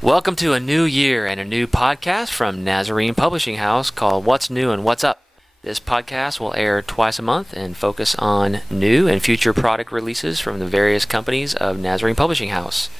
Welcome to a new year and a new podcast from Nazarene Publishing House called What's New and What's Up. This podcast will air twice a month and focus on new and future product releases from the various companies of Nazarene Publishing House.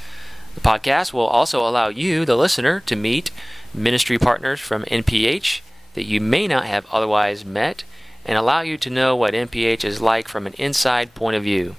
The podcast will also allow you, the listener, to meet ministry partners from NPH that you may not have otherwise met and allow you to know what NPH is like from an inside point of view.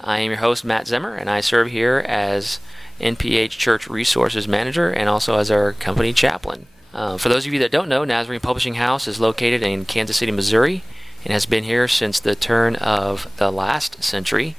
I am your host, Matt Zimmer, and I serve here as NPH Church Resources Manager and also as our company chaplain. Uh, for those of you that don't know, Nazarene Publishing House is located in Kansas City, Missouri, and has been here since the turn of the last century,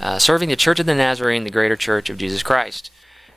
uh, serving the Church of the Nazarene, the Greater Church of Jesus Christ.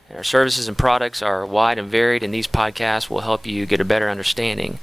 And our services and products are wide and varied, and these podcasts will help you get a better understanding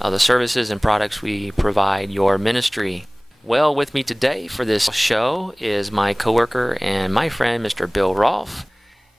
of the services and products we provide your ministry. Well, with me today for this show is my coworker and my friend, Mr. Bill Rolfe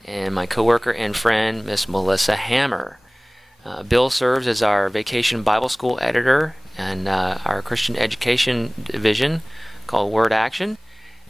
and my coworker and friend, Miss Melissa Hammer. Uh, Bill serves as our Vacation Bible School editor and uh, our Christian Education division called Word Action.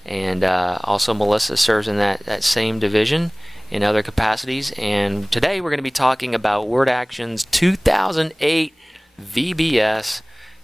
And uh, also, Melissa serves in that, that same division in other capacities. And today we're going to be talking about Word Action's 2008 VBS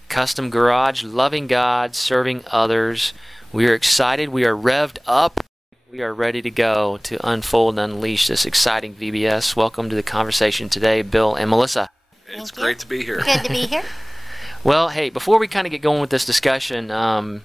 Custom Garage Loving God, Serving Others. We are excited. We are revved up we are ready to go to unfold and unleash this exciting VBS. Welcome to the conversation today, Bill and Melissa. It's great to be here. Good to be here. well, hey, before we kind of get going with this discussion, um,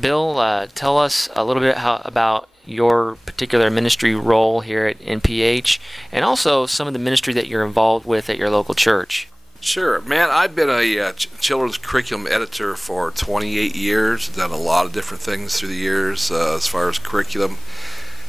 Bill, uh, tell us a little bit how, about your particular ministry role here at NPH and also some of the ministry that you're involved with at your local church. Sure, man. I've been a uh, children's curriculum editor for 28 years. Done a lot of different things through the years uh, as far as curriculum.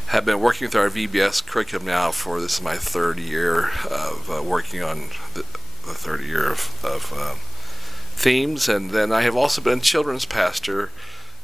Have been working with our VBS curriculum now for this is my third year of uh, working on the, the, third year of, of uh, themes, and then I have also been children's pastor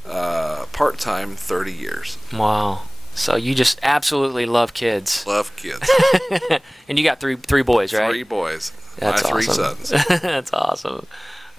uh, part time 30 years. Wow. So you just absolutely love kids. Love kids. and you got three three boys, right? Three boys. That's My awesome. three sons. That's awesome.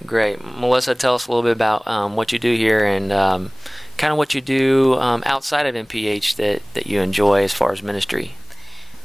Great, Melissa. Tell us a little bit about um, what you do here and um, kind of what you do um, outside of NPH that that you enjoy as far as ministry.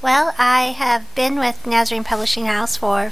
Well, I have been with Nazarene Publishing House for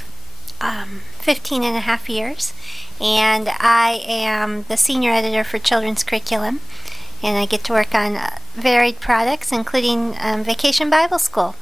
um, 15 and a half years, and I am the senior editor for children's curriculum and I get to work on uh, varied products, including um, Vacation Bible School.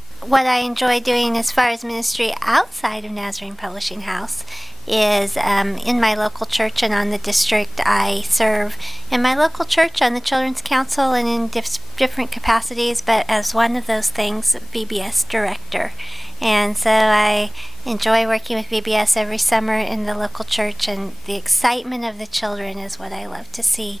What I enjoy doing as far as ministry outside of Nazarene Publishing House is um, in my local church and on the district. I serve in my local church on the Children's Council and in dif- different capacities, but as one of those things, VBS director. And so I enjoy working with VBS every summer in the local church, and the excitement of the children is what I love to see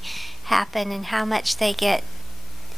happen and how much they get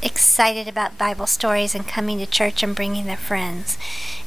excited about Bible stories and coming to church and bringing their friends.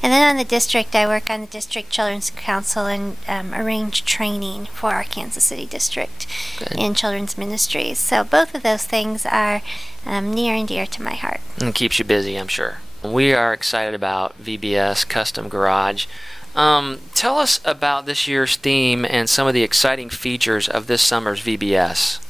And then on the district, I work on the district children's council and um, arrange training for our Kansas City district Good. in children's ministries. So both of those things are um, near and dear to my heart. And keeps you busy, I'm sure. We are excited about VBS Custom Garage. Um, tell us about this year's theme and some of the exciting features of this summer's VBS.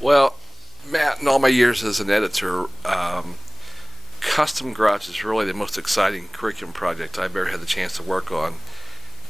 Well, Matt, in all my years as an editor, um, Custom Garage is really the most exciting curriculum project I've ever had the chance to work on.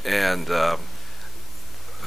And um,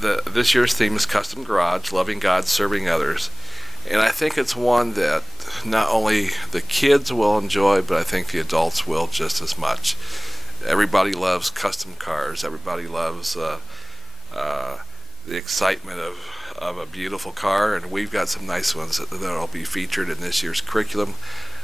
the this year's theme is Custom Garage, loving God, serving others. And I think it's one that not only the kids will enjoy, but I think the adults will just as much. Everybody loves custom cars. Everybody loves uh, uh, the excitement of of a beautiful car, and we've got some nice ones that will be featured in this year's curriculum,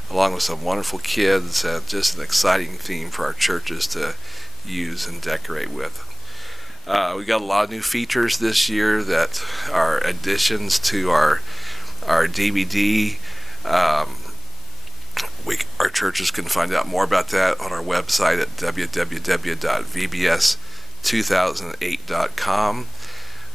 along with some wonderful kids, and just an exciting theme for our churches to use and decorate with. Uh, we got a lot of new features this year that are additions to our our DVD. Um, we, our churches can find out more about that on our website at www.vbs2008.com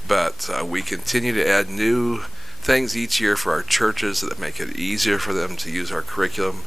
but uh, we continue to add new things each year for our churches that make it easier for them to use our curriculum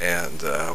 and uh,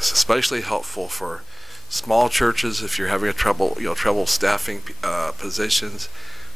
especially helpful for small churches if you're having a trouble you know trouble staffing uh, positions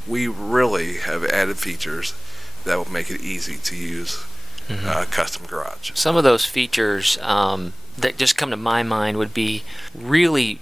we really have added features that will make it easy to use Mm-hmm. uh, Custom Garage. Some of those features um, that just come to my mind would be really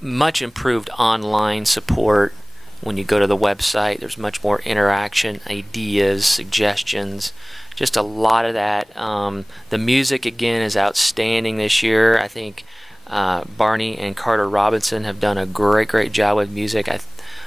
much improved online support. When you go to the website, there's much more interaction, ideas, suggestions, just a lot of that. Um, the music, again, is outstanding this year. I think uh, Barney and Carter Robinson have done a great, great job with music. I,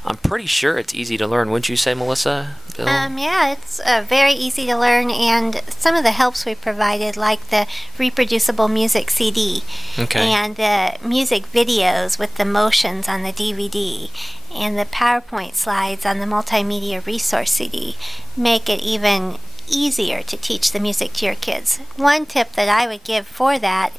I'm pretty sure it's easy to learn, wouldn't you say, Melissa? Bill? Um, yeah, it's uh, very easy to learn, and some of the helps we provided, like the reproducible music CD okay. and the music videos with the motions on the DVD and the PowerPoint slides on the multimedia resource CD, make it even easier to teach the music to your kids. One tip that I would give for that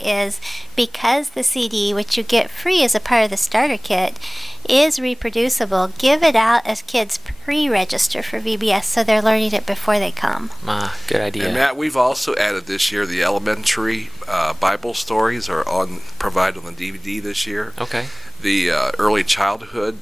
is because the CD, which you get free as a part of the starter kit, is reproducible, give it out as kids pre register for VBS so they're learning it before they come. Ah, good idea. And Matt, we've also added this year the elementary uh, Bible stories are on provided on the DVD this year. okay. The uh, early childhood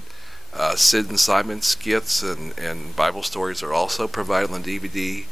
uh, Sid and Simon skits and, and Bible stories are also provided on DVD.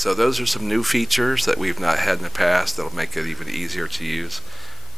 So those are some new features that we've not had in the past that'll make it even easier to use.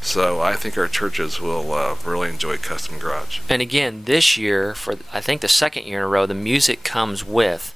So I think our churches will uh, really enjoy Custom Garage. And again, this year, for I think the second year in a row, the music comes with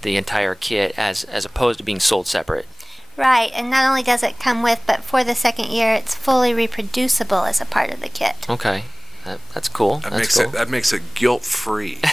the entire kit as as opposed to being sold separate. Right, and not only does it come with, but for the second year, it's fully reproducible as a part of the kit. Okay, that, that's cool. That that's makes cool. it that makes it guilt free.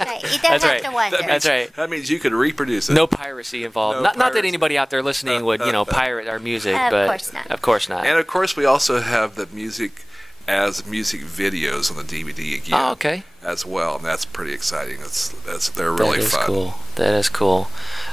Right, you don't That's have right. to wonder. That's right. that means you can reproduce it. No piracy involved. No not, not that anybody out there listening would, you know, uh, uh, uh. pirate our music, Of but course not. of course not. And of course, we also have the music as music videos on the DVD again oh, okay. as well, and that's pretty exciting. That's that's they're really that is fun. cool. That is cool.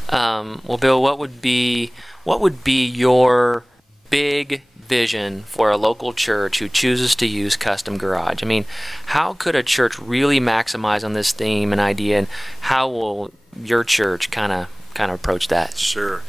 Um, well, Bill, what would be what would be your big vision for a local church who chooses to use custom garage? I mean, how could a church really maximize on this theme and idea, and how will your church kind of kind of approach that? Sure.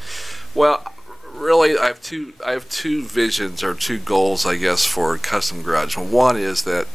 Well, really, I have two. I have two visions or two goals, I guess, for Custom Garage. One is that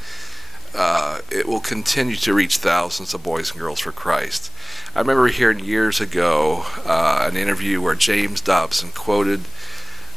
uh, it will continue to reach thousands of boys and girls for Christ. I remember hearing years ago uh, an interview where James Dobson quoted,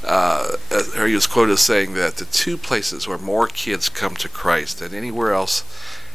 uh, or he was quoted as saying that the two places where more kids come to Christ than anywhere else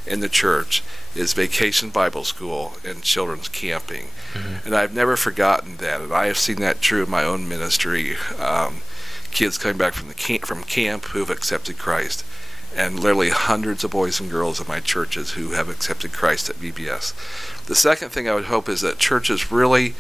in the church is Vacation Bible School and children's camping. And I've never forgotten that, and I have seen that true in my own ministry. Um, kids coming back from the camp, from camp who have accepted Christ, and literally hundreds of boys and girls in my churches who have accepted Christ at VBS. The second thing I would hope is that churches really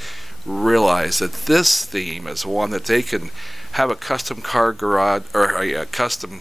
realize that this theme is one that they can have a custom car garage or a, custom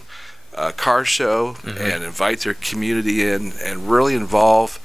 uh, car show and invite their community in and really involve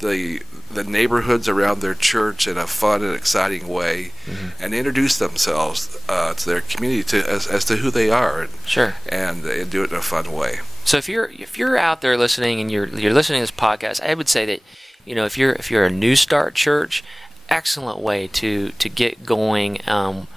the the neighborhoods around their church in a fun and exciting way and introduce themselves uh, to their community to as, as to who they are and, Sure. and, uh, do it in a fun way. So if you're if you're out there listening and you're you're listening to this podcast, I would say that you know if you're if you're a new start church, excellent way to to get going. Um,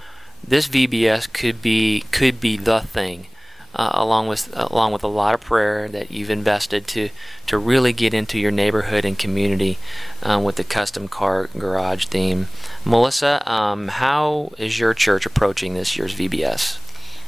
this VBS could be could be the thing, uh, along with along with a lot of prayer that you've invested to to really get into your neighborhood and community um, with the custom car garage theme. Melissa, um, how is your church approaching this year's VBS?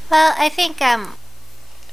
Well, I think, um,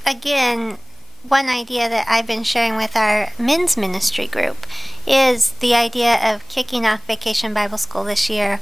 again, one idea that I've been sharing with our men's ministry group is the idea of kicking off Vacation Bible School this year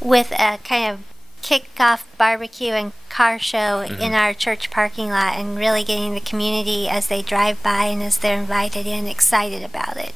with a kind of kickoff barbecue and car show in our church parking lot and really getting the community as they drive by and as they're invited in excited about it.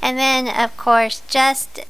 And then, of course, just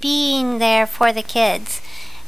being there for the kids.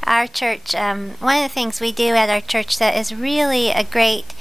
Our church, um, one of the things we do at our church that is really a great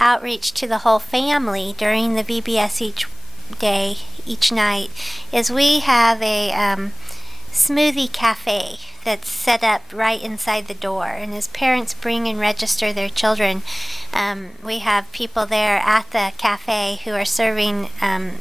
outreach to the whole family during the VBS each day, each night, is we have a um, smoothie cafe that's set up right inside the door. And as parents bring and register their children, um, we have people there at the cafe who are serving um,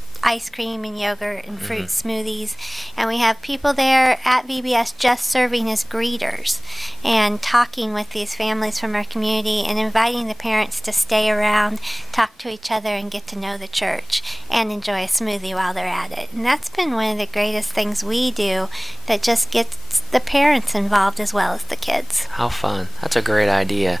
ice cream and yogurt and fruit smoothies. And we have people there at VBS just serving as greeters and talking with these families from our community and inviting the parents to stay around, talk to each other, and get to know the church and enjoy a smoothie while they're at it. And that's been one of the greatest things we do that just gets the parents involved as well as the kids. How fun. That's a great idea.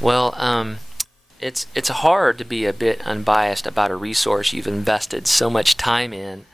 Well, um, it's it's hard to be a bit unbiased about a resource you've invested so much time in,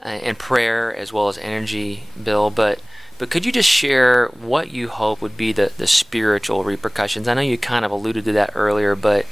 uh, and prayer as well as energy, Bill. But but could you just share what you hope would be the, the spiritual repercussions? I know you kind of alluded to that earlier, but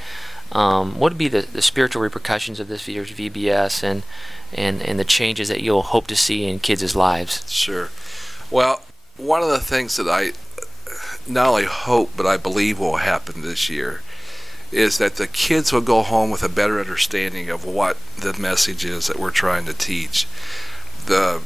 um, what would be the, the spiritual repercussions of this year's VBS and, and and the changes that you'll hope to see in kids' lives? Sure. Well, one of the things that I not only hope but I believe will happen this year is that the kids will go home with a better understanding of what the message is that we're trying to teach. The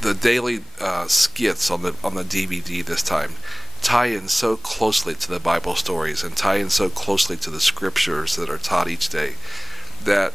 the daily uh, skits on the on the DVD this time tie in so closely to the Bible stories and tie in so closely to the scriptures that are taught each day that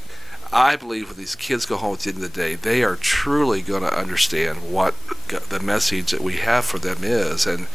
I believe when these kids go home at the end of the day, they are truly going to understand what the message that we have for them is and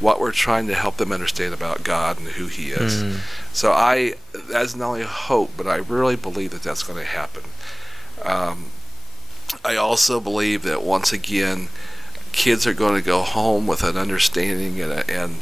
what we're trying to help them understand about God and who He is. Mm. So I, that's not only hope, but I really believe that that's going to happen. Um, I also believe that once again, kids are going to go home with an understanding and, a, and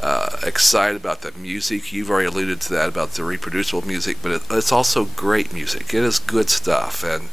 uh, excited about the music. You've already alluded to that about the reproducible music, but it, it's also great music. It is good stuff, and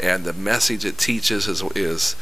and the message it teaches is is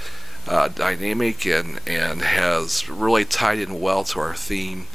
uh, dynamic and and has really tied in well to our theme.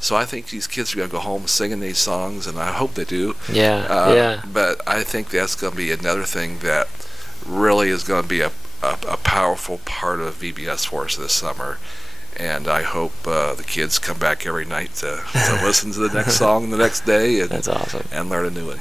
So I think these kids are going to go home singing these songs, and I hope they do. Yeah, Uh, yeah. But I think that's going to be another thing that really is going to be a, a, a powerful part of VBS for us this summer. And I hope uh, the kids come back every night to, to listen to the next song the next day and, That's awesome. and learn a new one.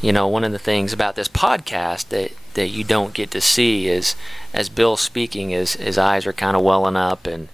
you know, one of the things about this podcast that, that you don't get to see is as Bill's speaking, his, his eyes are kind of welling up, and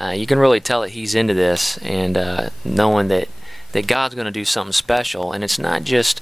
uh, you can really tell that he's into this and uh, knowing that, that God's going to do something special. And it's not just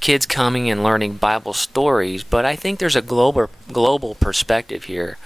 kids coming and learning Bible stories, but I think there's a global, global perspective here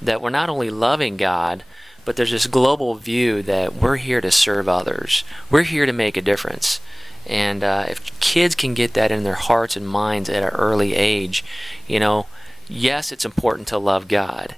that we're not only loving God, but there's this global view that we're here to serve others, we're here to make a difference. And uh, if kids can get that in their hearts and minds at an early age, you know, yes, it's important to love God,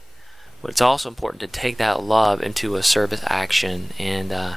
but it's also important to take that love into a service action, and uh,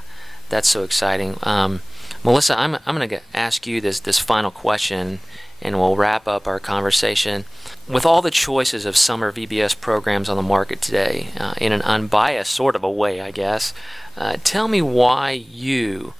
that's so exciting. Um, Melissa, I'm I'm going to ask you this this final question, and we'll wrap up our conversation. With all the choices of summer VBS programs on the market today, uh, in an unbiased sort of a way, I guess, uh, tell me why you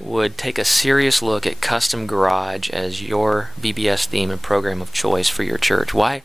would take a serious look at Custom Garage as your VBS theme and program of choice for your church. Why?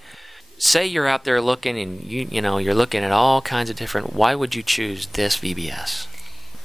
Say you're out there looking and you you know you're looking at all kinds of different. Why would you choose this VBS?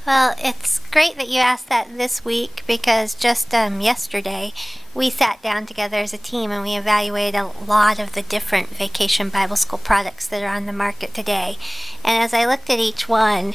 Well, it's great that you asked that this week because just um, yesterday we sat down together as a team and we evaluated a lot of the different vacation Bible school products that are on the market today. And as I looked at each one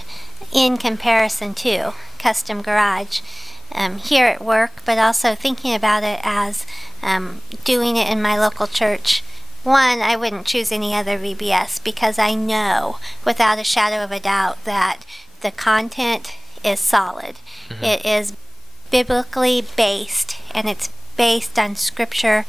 in comparison to Custom Garage, um, here at work, but also thinking about it as um, doing it in my local church. One, I wouldn't choose any other VBS because I know without a shadow of a doubt that the content is solid. It is biblically based and it's based on scripture.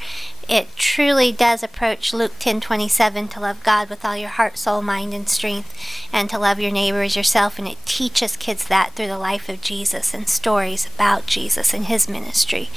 It truly does approach Luke 10:27 to love God with all your heart, soul, mind and strength and to love your neighbor as yourself and it teaches kids that through the life of Jesus and stories about Jesus and his ministry.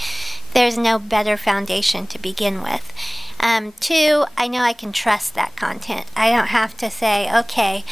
There's no better foundation to begin with. Um, two, I know I can trust that content. I don't have to say, okay,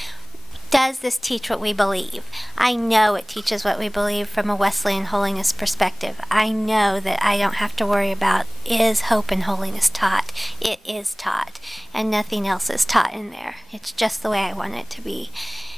does this teach what we believe? I know it teaches what we believe from a Wesleyan holiness perspective. I know that I don't have to worry about is hope and holiness taught. It is taught, and nothing else is taught in there. It's just the way I want it to be.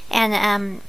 And um,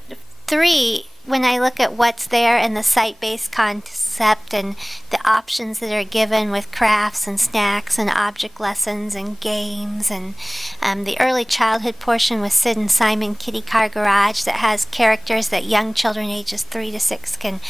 three, when I look at what's there and the site based concept and the options that are given with crafts and snacks and object lessons and games and um, the early childhood portion with Sid and Simon Kiddie Car Garage that has characters that young children ages 3 to 6 can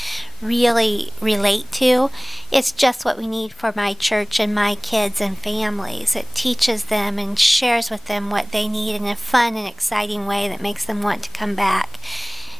really relate to, it's just what we need for my church and my kids and families. It teaches them and shares with them what they need in a fun and exciting way that makes them want to come back.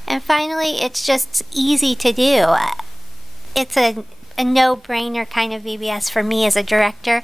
And finally, it's just easy to do. It's a, a no brainer kind of VBS for me as a director.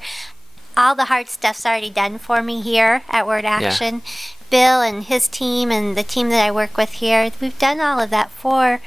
All the hard stuff's already done for me here at Word Action. Yeah. Bill and his team and the team that I work with here, we've done all of that for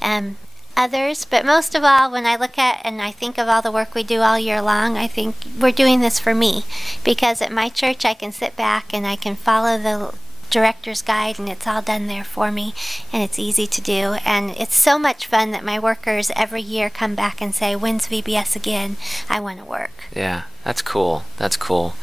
um, others. But most of all, when I look at and I think of all the work we do all year long, I think we're doing this for me because at my church I can sit back and I can follow the director's guide and it's all done there for me and it's easy to do. And it's so much fun that my workers every year come back and say when's VBS again? I want to work. Yeah that's cool that's cool.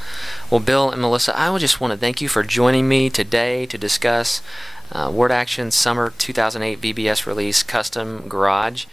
Well Bill and Melissa I just want to thank you for joining me today to discuss uh, Word Action Summer 2008 VBS release Custom Garage.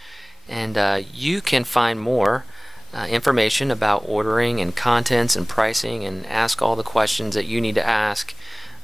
And uh, you can find more uh, information about ordering and contents and pricing and ask all the questions that you need to ask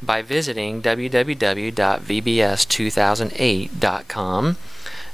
by visiting www.vbs2008.com.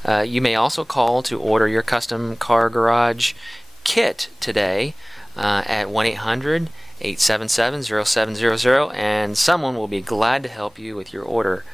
Uh, you may also call to order your custom car garage kit today uh, at 1 800 877 0700, and someone will be glad to help you with your order.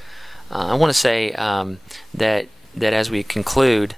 Uh, I want to say um, that, that as we conclude,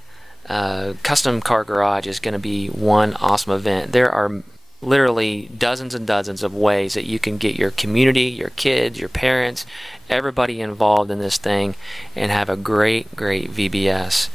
uh, Custom Car Garage is going to be one awesome event. There are literally dozens and dozens of ways that you can get your community, your kids, your parents, everybody involved in this thing and have a great, great VBS.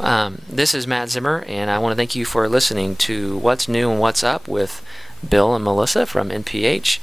Um, this is Matt Zimmer, and I want to thank you for listening to What's New and What's Up with Bill and Melissa from NPH.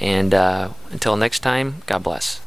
And uh, until next time, God bless.